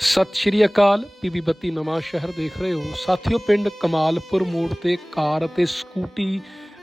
ਸਤਿ ਸ਼੍ਰੀ ਅਕਾਲ ਪੀਬੀ ਬੱਤੀ ਨਵਾਂ ਸ਼ਹਿਰ ਦੇਖ ਰਹੇ ਹੋ। ਸਾਥੀਓ, ਪਿੰਡ ਕਮਾਲਪੁਰ ਮੋੜ ਤੇ ਕਾਰ ਅਤੇ ਸਕੂਟੀ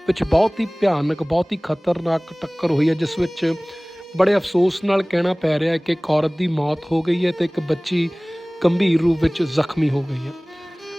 ਵਿੱਚ ਬਹੁਤ ਹੀ ਭਿਆਨਕ, ਬਹੁਤ ਹੀ ਖਤਰਨਾਕ ਟੱਕਰ ਹੋਈ ਹੈ, ਜਿਸ ਵਿੱਚ ਬੜੇ ਅਫਸੋਸ ਨਾਲ ਕਹਿਣਾ ਪੈ ਰਿਹਾ ਹੈ ਕਿ ਇੱਕ ਔਰਤ ਦੀ ਮੌਤ ਹੋ ਗਈ ਹੈ ਤੇ ਇੱਕ ਬੱਚੀ ਗੰਭੀਰ ਰੂਪ ਵਿੱਚ ਜ਼ਖਮੀ ਹੋ ਗਈ ਹੈ।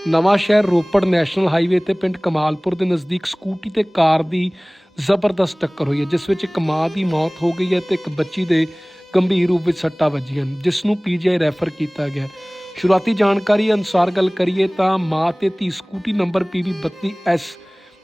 ਨਵਾਂ ਸ਼ਹਿਰ ਰੋਪੜ ਨੈਸ਼ਨਲ ਹਾਈਵੇ ਤੇ ਪਿੰਡ ਕਮਾਲਪੁਰ ਦੇ ਨਜ਼ਦੀਕ ਸਕੂਟੀ ਤੇ ਕਾਰ ਦੀ ਜ਼ਬਰਦਸਤ ਟੱਕਰ ਹੋਈ ਹੈ, ਜਿਸ ਵਿੱਚ ਇੱਕ ਮਾਂ ਦੀ ਮੌਤ ਹੋ ਗਈ ਹੈ ਤੇ ਇੱਕ ਬੱਚੀ ਦੇ ਗੰਭੀਰ ਰੂਪ ਵਿੱਚ ਸੱਟਾਂ ਵੱਜੀਆਂ ਜਿਸ ਨੂੰ ਪੀਜੀਆਈ ਰੈਫਰ ਕੀਤਾ ਗਿਆ ਸ਼ੁਰੂਆਤੀ ਜਾਣਕਾਰੀ ਅਨੁਸਾਰ ਗੱਲ ਕਰੀਏ ਤਾਂ ਮਾਂ ਤੇ ਧੀ ਸਕੂਟੀ ਨੰਬਰ PB 32S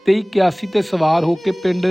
2381 ਤੇ ਸਵਾਰ ਹੋ ਕੇ ਪਿੰਡ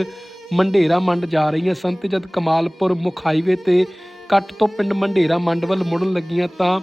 ਮੰਡੇਰਾ ਮੰਡ ਜਾ ਰਹੀਆਂ ਸਨ ਤੇ ਜਦ ਕਮਾਲਪੁਰ ਮੁੱਖ ਹਾਈਵੇ ਤੇ ਕੱਟ ਤੋਂ ਪਿੰਡ ਮੰਡੇਰਾ ਮੰਡ ਵੱਲ ਮੁੜਨ ਲੱਗੀਆਂ ਤਾਂ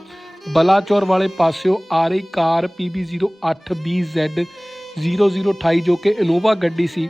ਬਲਾਚੌਰ ਵਾਲੇ ਪਾਸਿਓਂ ਆ ਰਹੀ ਕਾਰ PB08BZ 0028 ਜੋ ਕਿ ਇਨੋਵਾ ਗੱਡੀ ਸੀ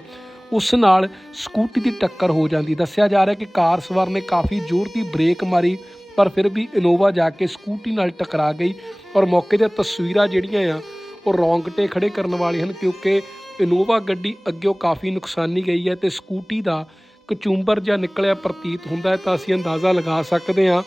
ਉਸ ਨਾਲ ਸਕੂਟੀ ਦੀ ਟੱਕਰ ਹੋ ਜਾਂਦੀ। ਦੱਸਿਆ ਜਾ ਰਿਹਾ ਕਿ ਕਾਰ ਸਵਾਰ ਨੇ ਕਾਫੀ ਜ਼ੋਰ ਦੀ ਬ੍ਰੇਕ ਮਾਰੀ, ਪਰ ਫਿਰ ਵੀ ਇਨੋਵਾ ਜਾ ਕੇ ਸਕੂਟੀ ਨਾਲ ਟਕਰਾ ਗਈ ਔਰ ਮੌਕੇ ਦੀਆਂ ਤਸਵੀਰਾਂ ਜਿਹੜੀਆਂ ਆ, ਉਹ ਰੌਂਗਟੇ ਖੜੇ ਕਰਨ ਵਾਲੇ ਹਨ ਕਿਉਂਕਿ ਇਨੋਵਾ ਗੱਡੀ ਅੱਗਿਓਂ ਕਾਫੀ ਨੁਕਸਾਨੀ ਗਈ ਹੈ ਤੇ ਸਕੂਟੀ ਦਾ ਕਚੂੰਬਰ ਜਾਂ ਨਿਕਲਿਆ ਪ੍ਰਤੀਤ ਹੁੰਦਾ ਹੈ ਤਾਂ ਅਸੀਂ ਅੰਦਾਜ਼ਾ ਲਗਾ ਸਕਦੇ ਹਾਂ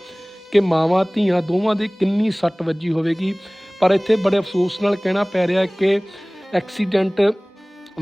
ਕਿ ਮਾਵਾਂ, ਧੀਆਂ ਦੋਵਾਂ ਦੇ ਕਿੰਨੀ ਸੱਟ ਵੱਜੀ ਹੋਵੇਗੀ। ਪਰ ਇੱਥੇ ਬੜੇ ਅਫਸੋਸ ਨਾਲ ਕਹਿਣਾ ਪੈ ਰਿਹਾ ਹੈ ਕਿ ਐਕਸੀਡੈਂਟ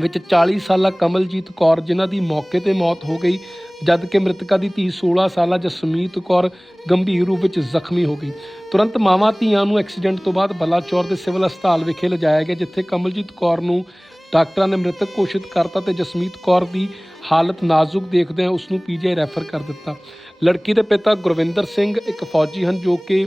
ਵਿੱਚ 40 ਸਾਲਾ ਕਮਲਜੀਤ ਕੌਰ, ਜਿਨ੍ਹਾਂ ਦੀ ਮੌਕੇ ਤੇ ਮੌਤ ਹੋ ਗਈ ਜਦ ਕਿ ਮ੍ਰਿਤਕਾ ਦੀ ਧੀ 16 ਸਾਲਾ ਜਸਮੀਤ ਕੌਰ ਗੰਭੀਰ ਰੂਪ ਵਿੱਚ ਜ਼ਖਮੀ ਹੋ ਗਈ। ਤੁਰੰਤ ਮਾਵਾਂ ਧੀਆਂ ਨੂੰ ਐਕਸੀਡੈਂਟ ਤੋਂ ਬਾਅਦ ਬਲਾਚੌਰ ਦੇ ਸਿਵਲ ਹਸਪਤਾਲ ਵਿਖੇ ਲਿਜਾਇਆ ਗਿਆ, ਜਿੱਥੇ ਕਮਲਜੀਤ ਕੌਰ ਨੂੰ ਡਾਕਟਰਾਂ ਨੇ ਮ੍ਰਿਤਕ ਘੋਸ਼ਿਤ ਕਰਤਾ ਤੇ ਜਸਮੀਤ ਕੌਰ ਦੀ ਹਾਲਤ ਨਾਜ਼ੁਕ ਦੇਖਦਿਆਂ ਉਸ ਨੂੰ ਪੀਜੀਆਈ ਰੈਫਰ ਕਰ ਦਿੱਤਾ। ਲੜਕੀ ਦੇ ਪਿਤਾ ਗੁਰਵਿੰਦਰ ਸਿੰਘ ਇੱਕ ਫੌਜੀ ਹਨ, ਜੋ ਕਿ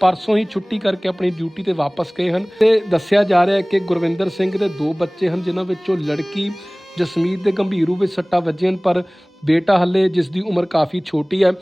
ਪਰਸੋਂ ਹੀ ਛੁੱਟੀ ਕਰਕੇ ਆਪਣੀ ਡਿਊਟੀ ਤੇ ਵਾਪਸ ਗਏ ਹਨ ਤੇ ਦੱਸਿਆ ਜਾ ਰਿਹਾ ਹੈ ਕਿ ਗੁਰਵਿੰਦਰ ਸਿੰਘ ਦੇ ਦੋ ਬੱਚੇ ਹਨ, ਜਿਨ੍ਹਾਂ ਵਿੱਚੋਂ ਲੜਕੀ ਜਸਮੀਤ ਦੇ ਗੰਭੀਰ ਰੂਪ ਵਿੱਚ ਸੱਟਾਂ ਵੱਜੀਆਂ ਹਨ, ਪਰ ਬੇਟਾ ਹੱਲੇ ਜਿਸ ਦੀ ਉਮਰ ਕਾਫੀ ਛੋਟੀ ਹੈ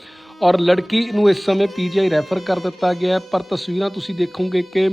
ਔਰ ਲੜਕੀ ਨੂੰ ਇਸ ਸਮੇਂ ਪੀਜੀਆਈ ਰੈਫਰ ਕਰ ਦਿੱਤਾ ਗਿਆ ਪਰ ਤਸਵੀਰਾਂ ਤੁਸੀਂ ਦੇਖੋਗੇ ਕਿ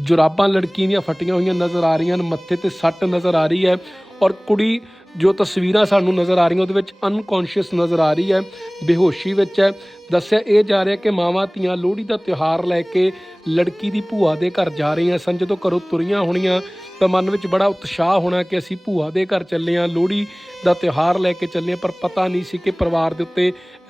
ਜੁਰਾਬਾਂ ਲੜਕੀ ਦੀਆਂ ਫਟੀਆਂ ਹੋਈਆਂ ਨਜ਼ਰ ਆ ਰਹੀਆਂ ਹਨ, ਮੱਥੇ ਤੇ ਸੱਟ ਨਜ਼ਰ ਆ ਰਹੀ ਹੈ ਔਰ ਕੁੜੀ ਜੋ ਤਸਵੀਰਾਂ ਸਾਨੂੰ ਨਜ਼ਰ ਆ ਰਹੀਆਂ, ਉਹਦੇ ਵਿੱਚ ਅਨਕੌਂਸ਼ੀਅਸ ਨਜ਼ਰ ਆ ਰਹੀ ਹੈ, ਬੇਹੋਸ਼ੀ ਵਿੱਚ ਹੈ। ਦੱਸਿਆ ਇਹ ਜਾ ਰਿਹਾ ਕਿ ਮਾਵਾਂ, ਧੀਆਂ, ਲੋਹੜੀ ਦਾ ਤਿਉਹਾਰ ਲੈ ਕੇ ਲੜਕੀ ਦੀ ਭੂਆ ਦੇ ਘਰ ਜਾ ਰਹੀਆਂ ਸਨ। ਜਦੋਂ ਘਰੋਂ ਤੁਰੀਆਂ ਹੋਣੀਆਂ, ਤਾਂ ਮਨ ਵਿੱਚ ਬੜਾ ਉਤਸ਼ਾਹ ਹੋਣਾ ਕਿ ਅਸੀਂ ਭੂਆ ਦੇ ਘਰ ਚੱਲੇ ਹਾਂ, ਲੋਹੜੀ ਦਾ ਤਿਉਹਾਰ ਲੈ ਕੇ ਚੱਲੇ ਹਾਂ, ਪਰ ਪਤਾ ਨਹੀਂ ਸੀ ਕਿ ਪਰਿਵਾਰ ਦੇ ਉੱਤੇ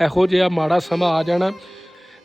ਇਹੋ ਜਿਹਾ ਮਾੜਾ ਸਮਾਂ ਆ ਜਾਣਾ।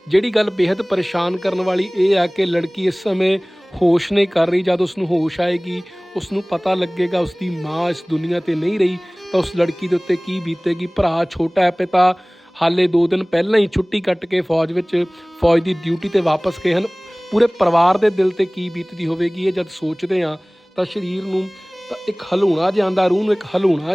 ਜਿਹੜੀ ਗੱਲ ਬੇहद ਪਰੇਸ਼ਾਨ ਕਰਨ ਵਾਲੀ ਇਹ ਆ ਕਿ ਲੜਕੀ ਇਸ ਸਮੇਂ ਹੋਸ਼ ਨਹੀਂ ਕਰ ਰਹੀ। ਜਦ ਉਸ ਨੂੰ ਹੋਸ਼ ਆਏਗੀ ਉਸ ਨੂੰ ਪਤਾ ਲੱਗੇਗਾ ਉਸ ਦੀ ਮਾਂ ਇਸ ਦੁਨੀਆ ਤੇ ਨਹੀਂ ਰਹੀ, ਤਾਂ ਉਸ ਲੜਕੀ ਦੇ ਉੱਤੇ ਕੀ ਬੀਤੇਗੀ? ਭਰਾ ਛੋਟਾ ਹੈ ਪਿਤਾ, ਹਾਲੇ 2 ਦਿਨ ਪਹਿਲਾਂ ਹੀ ਛੁੱਟੀ ਕੱਟ ਕੇ ਫੌਜ ਵਿੱਚ ਫੌਜ ਦੀ ਡਿਊਟੀ ਤੇ ਵਾਪਸ ਗਏ ਹਨ। ਪੂਰੇ ਪਰਿਵਾਰ ਦੇ ਦਿਲ ਤੇ ਕੀ ਬੀਤਦੀ ਹੋਵੇਗੀ ਇਹ ਜਦ ਸੋਚਦੇ ਆ ਤਾਂ ਸਰੀਰ ਨੂੰ ਤਾਂ ਇੱਕ ਹਲੂਣਾ ਜਿਹਾ ਆਉਂਦਾ, ਰੂਹ ਨੂੰ ਇੱਕ ਹਲੂਣਾ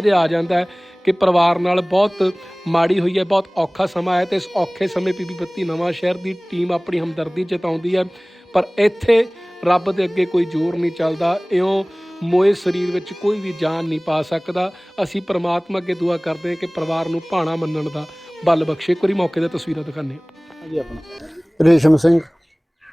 ਜਿਹਾ ਆ ਜਾਂਦਾ ਕਿ ਪਰਿਵਾਰ ਨਾਲ ਬਹੁਤ ਮਾੜੀ ਹੋਈ ਹੈ, ਬਹੁਤ ਔਖਾ ਸਮਾਂ ਹੈ ਤੇ ਇਸ ਔਖੇ ਸਮੇਂ ਪੀਪੀ ਬੱਤੀ ਨਵਾਂ ਸ਼ਹਿਰ ਦੀ ਟੀਮ ਆਪਣੀ ਹਮਦਰਦੀ ਜਤਾਉਂਦੀ ਹੈ। ਪਰ ਇੱਥੇ ਰੱਬ ਦੇ ਅੱਗੇ ਕੋਈ ਜ਼ੋਰ ਨਹੀਂ ਚੱਲਦਾ ਇਉਂ ਮੋਏ ਸਰੀਰ ਵਿੱਚ ਕੋਈ ਵੀ ਜਾਨ ਨਹੀਂ ਪਾ ਸਕਦਾ। ਅਸੀਂ ਪ੍ਰਮਾਤਮਾ ਅੱਗੇ ਦੁਆ ਕਰਦੇ ਹਾਂ ਕਿ ਪਰਿਵਾਰ ਨੂੰ ਭਾਣਾ ਮੰਨਣ ਦਾ ਬਲ ਬਖਸ਼ੇ। ਕੋਈ ਮੌਕੇ ਦੀਆਂ ਤਸਵੀਰਾਂ ਦਿਖਾਉਂਦੇ ਹਾਂ। ਹਾਂਜੀ ਆਪਣਾ। ਰੇਸ਼ਮ ਸਿੰਘ।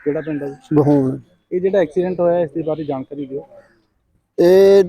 ਕਿਹੜਾ ਪਿੰਡ ਹੈ ਜੀ? ਇਹ ਜਿਹੜਾ ਐਕਸੀਡੈਂਟ ਹੋਇਆ ਇਸ ਦੇ ਬਾਰੇ ਜਾਣਕਾਰੀ ਦਿਓ। ਇਹ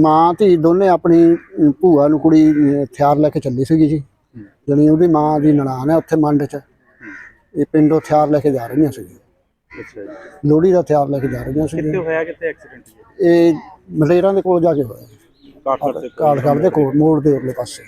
ਮਾਂ ਧੀ ਦੋਨੇ ਆਪਣੀ ਭੂਆ ਨੂੰ ਕੁੜੀ ਹਥਿਆਰ ਲੈ ਕੇ ਚੱਲੀ ਸੀਗੀ ਜੀ। ਜਣੀ ਉਹਦੀ ਮਾਂ ਦੀ ਨਨਾਣ ਹੈ ਉੱਥੇ ਮੰਡ 'ਚ। ਇਹ ਪਿੰਡੋਂ ਹਥਿਆਰ ਲੈ ਕੇ ਜਾ ਰਹੀਆਂ ਸੀ ਅੱਛਾ ਜੀ। ਲੋਹੜੀ ਦਾ ਹਥਿਆਰ ਲੈ ਕੇ ਜਾ ਰਹੀਆਂ ਸੀ ਕਿੱਥੇ ਹੋਇਆ ਕਿੱਥੇ ਐਕਸੀਡੈਂਟ ਜੀ ਇਹ ਮਲੇਰਾਂ ਦੇ ਕੋਲ ਜਾ ਕੇ ਹੋਇਆ। ਕਾਠਗੜ੍ਹ ਦੇ ਦੇ ਕੋਲ ਮੋੜ ਦੇ ਉਰਲੇ ਪਾਸੇ।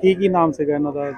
ਕੀ ਕੀ ਨਾਮ ਸੀਗਾ ਇਹਨਾਂ ਦਾ?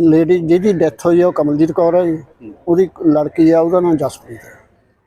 ਲੇਡੀ ਜਿਹਦੀ ਡੈਥ ਹੋਈ ਉਹ ਕਮਲਜੀਤ ਕੌਰ ਹੈ ਜੀ। ਉਹਦੀ ਲੜਕੀ ਆ ਉਹਦਾ ਨਾਮ ਜਸਪ੍ਰੀਤ ਹੈ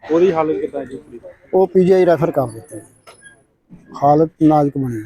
ਉਹਦੀ ਹਾਲਤ ਕਿੱਦਾਂ ਜੀ? ਉਹ ਪੀਜੀਆਈ ਰੈਫਰ ਕਰ ਦਿੱਤੀ। ਹਾਲਤ ਨਾਜ਼ੁਕ ਬਣੀ।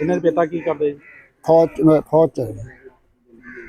ਇਹਨਾਂ ਦੇ ਪਿਤਾ ਕੀ ਕਰਦੇ ਜੀ? ਫੌਜ ਫੌਜ ਚ।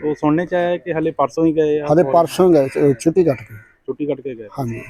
ਉਹ ਸੁਣਨੇ ਚ ਆਇਆ ਕਿ ਹਲੇ ਪਰਸੋਂ ਹੀ ਗਏ ਆ? ਹਲੇ ਪਰਸੋਂ ਗਏ ਛੁੱਟੀ ਕੱਟ ਕੇ। ਛੁੱਟੀ ਕੱਟ ਕੇ ਗਏ? ਹਾਂਜੀ।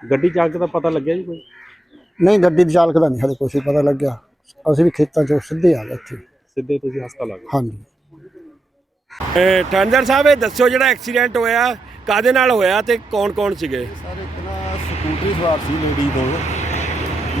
ਗੱਡੀ ਚਾਲਕ ਦਾ ਪਤਾ ਲੱਗਿਆ ਜੀ ਕੋਈ? ਨਹੀਂ ਗੱਡੀ ਦੇ ਚਾਲਕ ਦਾ ਨਹੀਂ ਹਲੇ ਕੁਛ ਵੀ ਪਤਾ ਲੱਗਿਆ। ਅਸੀਂ ਵੀ ਖੇਤਾਂ ਚੋਂ ਸਿੱਧੇ ਆ ਗਏ ਇੱਥੇ। ਸਿੱਧੇ ਤੁਸੀਂ ਹਸਪਤਾਲ ਆ ਗਏ? ਹਾਂਜੀ। ਠਾਂਦਰ ਸਾਹਿਬ ਇਹ ਦੱਸਿਓ ਜਿਹੜਾ ਐਕਸੀਡੈਂਟ ਹੋਇਆ ਕਾਦੇ ਨਾਲ ਹੋਇਆ ਤੇ ਕੌਣ ਕੌਣ ਸੀਗੇ ਸਰ ਇੱਕ ਨਾ ਸਕੂਟਰੀ ਸਵਾਰ ਸੀ ਲੇਡੀ ਦੋ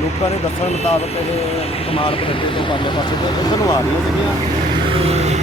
ਲੋਕਾਂ ਦੇ ਦੱਸਣ ਮੁਤਾਬਕ ਇਹ ਕਮਾਲਪੁਰ ਅੱਡੇ ਤੋਂ ਪਾਲੇ ਪਾਸੇ ਤੋਂ ਇੱਧਰ ਨੂੰ ਆ ਰਹੀਆਂ ਸੀਗੀਆਂ।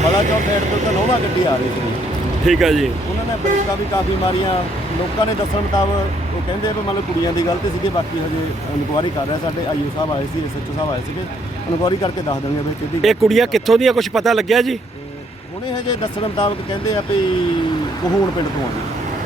ਬੜਾ ਚੌਕ ਸਾਈਡ ਤੋਂ ਤਾਂ ਨੋਵਾ ਗੱਡੀ ਆ ਰਹੀ ਸੀ। ਠੀਕ ਹੈ ਜੀ। ਉਹਨਾਂ ਨੇ ਬ੍ਰੇਕਾਂ ਵੀ ਕਾਫੀ ਮਾਰੀਆਂ। ਲੋਕਾਂ ਦੇ ਦੱਸਣ ਮੁਤਾਬਕ ਉਹ ਕਹਿੰਦੇ ਵੀ ਮਤਲਬ ਕੁੜੀਆਂ ਦੀ ਗਲਤੀ ਸੀਗੀ ਬਾਕੀ ਹਜੇ ਇਨਕੁਆਰੀ ਕਰ ਰਿਹਾ ਸਾਡੇ ਆਈਓ ਸਾਹਿਬ ਆਏ ਸੀ ਐਸਐਚਓ ਸਾਹਿਬ ਆਏ ਸੀਗੇ। ਇਨਕੁਆਰੀ ਕਰਕੇ ਦੱਸ ਦੇਣਗੇ ਵੀ ਕਿਹਦੀ ਇਹ ਕੁੜੀਆਂ ਕਿੱਥੋਂ ਦੀਆਂ ਕੁਝ ਪਤਾ ਲੱਗਿਆ ਜੀ? ਹੁਣੇ ਹਜੇ ਦੱਸਣ ਮੁਤਾਬਕ ਕਹਿੰਦੇ ਆ ਵੀ ਕਹੂਣ ਪਿੰਡ ਤੋਂ ਆਉਂਦੀ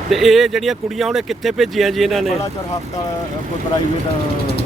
ਤੇ ਇਹ ਜਿਹੜੀਆਂ ਕੁੜੀਆਂ ਉਹਨੇ ਕਿੱਥੇ ਭੇਜੀਆਂ ਜੀ ਇਹਨਾਂ ਨੇ? ਬੜਾ ਚੌਰ ਹਸਪਤਾਲ ਕੋਈ ਪ੍ਰਾਈਵੇਟ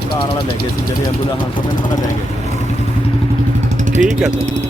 ਕਾਰ ਵਾਲਾ ਲੈ ਗਏ ਸੀ ਜਿਹੜੇ ਐਂਬੂਲੈਂਸ ਮੈਨੂੰ ਪਤਾ ਲੈ ਗਏ। ਠੀਕ ਹੈ ਸਰ